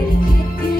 you